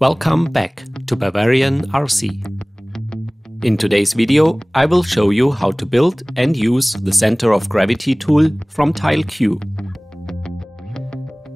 Welcome back to Bavarian RC. In today's video, I will show you how to build and use the center of gravity tool from Teil-Q.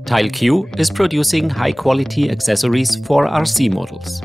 Teil-Q is producing high quality accessories for RC models.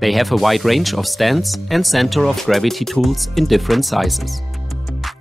They have a wide range of stands and center of gravity tools in different sizes.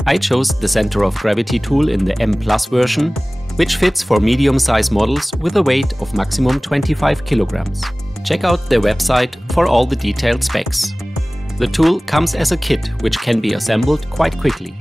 I chose the center of gravity tool in the M Plus version, which fits for medium-size models with a weight of maximum 25 kilograms. Check out their website for all the detailed specs. The tool comes as a kit which can be assembled quite quickly.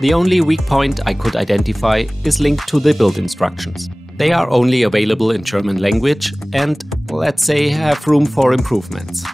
The only weak point I could identify is linked to the build instructions. They are only available in German language and, let's say, have room for improvements.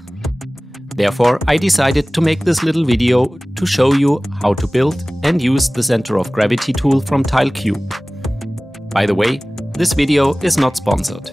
Therefore, I decided to make this little video to show you how to build and use the center of gravity tool from Teil-Q. By the way, this video is not sponsored.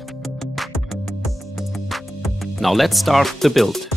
Now let's start the build.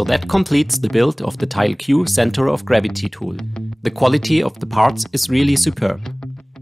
So that completes the build of the Teil-Q center of gravity tool. The quality of the parts is really superb.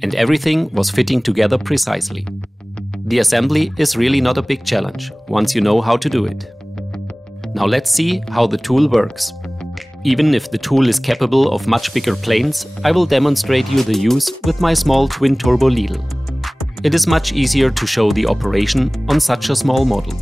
And everything was fitting together precisely. The assembly is really not a big challenge, once you know how to do it. Now let's see how the tool works. Even if the tool is capable of much bigger planes, I will demonstrate you the use with my small twin-turbo Lidl. It is much easier to show the operation on such a small model.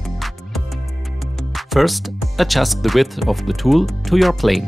First, adjust the width of the tool to your plane.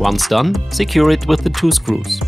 Once done, secure it with the two screws.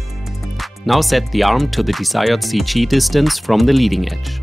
Now set the arm to the desired CG distance from the leading edge.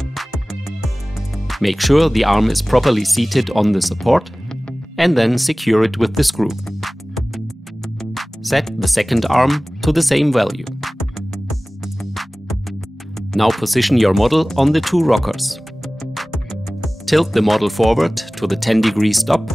Make sure the arm is properly seated on the support and then secure it with the screw. Set the second arm to the same value. Now position your model on the two rockers. Tilt the model forward to the 10 degree stop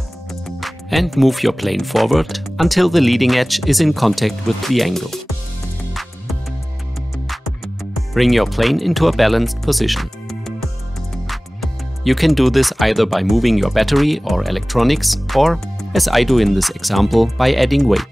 and move your plane forward until the leading edge is in contact with the angle. Bring your plane into a balanced position. You can do this either by moving your battery or electronics or, as I do in this example, by adding weight.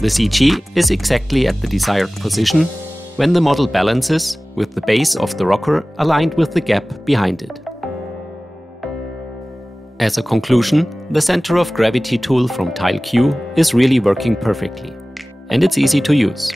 The CG is exactly at the desired position when the model balances with the base of the rocker aligned with the gap behind it. As a conclusion, the center of gravity tool from Teil-Q is really working perfectly, and it's easy to use.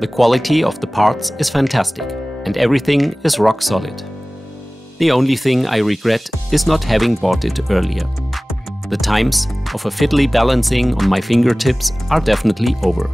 The quality of the parts is fantastic, and everything is rock solid. The only thing I regret is not having bought it earlier. The times of a fiddly balancing on my fingertips are definitely over.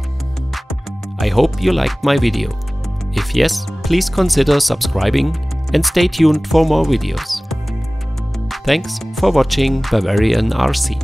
I hope you liked my video. If yes, please consider subscribing and stay tuned for more videos. Thanks for watching Bavarian RC.